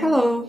Hello,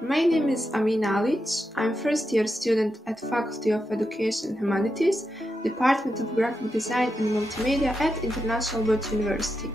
my name is Amina Alic. I'm first year student at Faculty of Education and Humanities, Department of Graphic Design and Multimedia at International Burch University.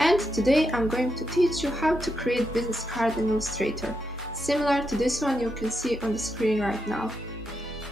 And today I'm going to teach you how to create business card in Illustrator, similar to this one you can see on the screen right now.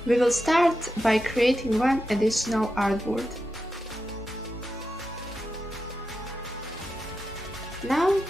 We will start by creating one additional artboard.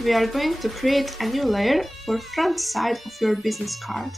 We are going to create a new layer for front side of your business card.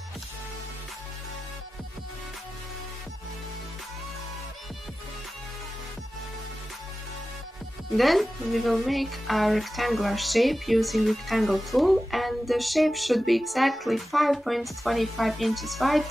Then we will make a rectangular shape using rectangle tool and the shape should be exactly 5.25 inches wide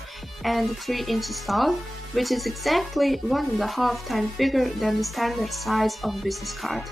and 3 inches tall, which is exactly one and a half times bigger than the standard size of business card.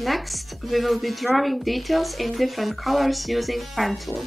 Next, we will be drawing details in different colors using pen tool.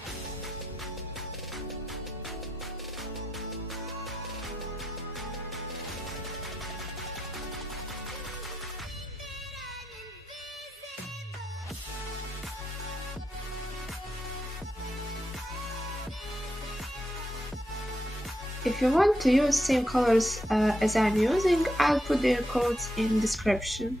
If you want to use same colors uh, as I'm using, I'll put their codes in description.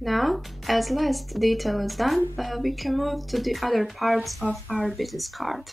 Now, as last detail is done, uh, we can move to the other parts of our business card.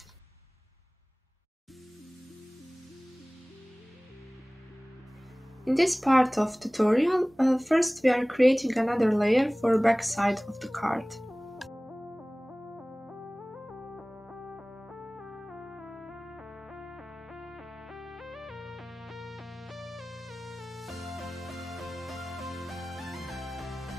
In this part of tutorial, uh, first we are creating another layer for back side of the card.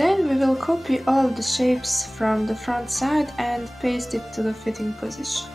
Then we will copy all the shapes from the front side and paste it to the fitting position.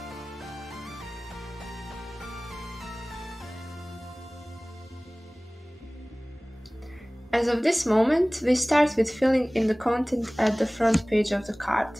As of this moment, we start with filling in the content at the front page of the card.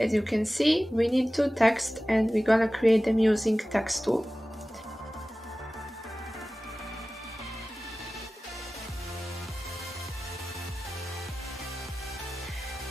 As you can see, we need two texts and we're gonna create them using text tool.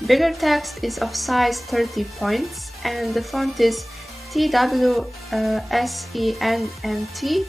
Bigger text is of size 30 points and the font is Tw Cen MT,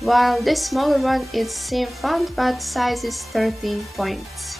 while this smaller one is same font but size is 13 points.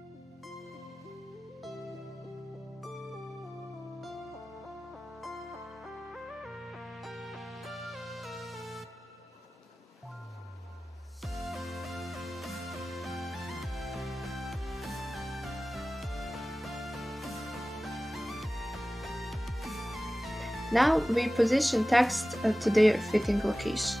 Now we position text uh, to their fitting location.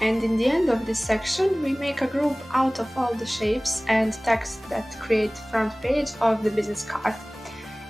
And in the end of this section, we make a group out of all the shapes and text that create front page of the business card.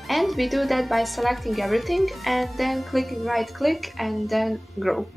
And we do that by selecting everything and then clicking right click and then group.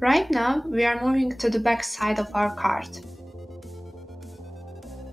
Right now, we are moving to the back side of our card.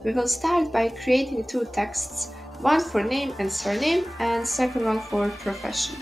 We will start by creating two texts, one for name and surname and second one for profession.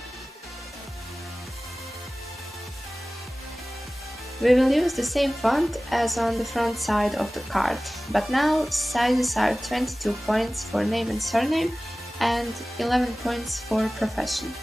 We will use the same font as on the front side of the card, but now sizes are 22 points for name and surname and 11 points for profession.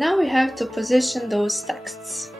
Now we have to position those texts.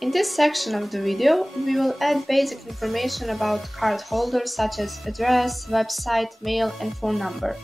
In this section of the video, we will add basic information about card holders such as address, website, mail and phone number.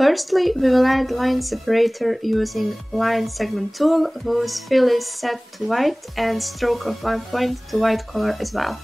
Firstly, we will add line separator using line segment tool whose fill is set to white and stroke of one point to white color as well.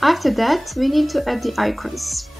After that, we need to add the icons.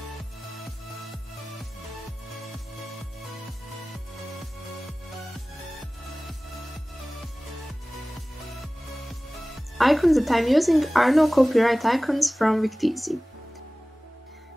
Icons that I'm using are no copyright icons from Vecteezy.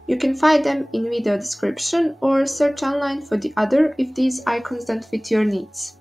You can find them in video description or search online for the other if these icons don't fit your needs.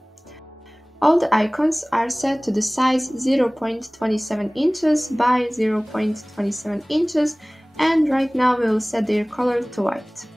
All the icons are set to the size 0.27 inches by 0.27 inches and right now we will set their color to white.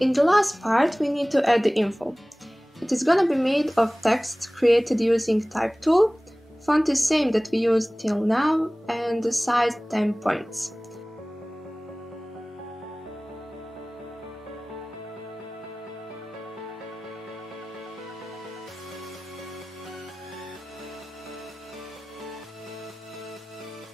In the last part, we need to add the info. It is gonna be made of text created using type tool, font is same that we used till now, and the size 10 points.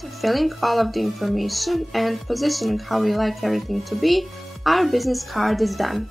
Filling all of the information and positioning how we like everything to be, our business card is done.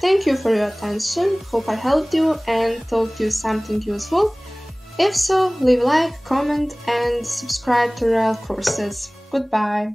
Thank you for your attention, hope I helped you and taught you something useful. If so, leave a like, comment and subscribe to Royal Courses. Goodbye!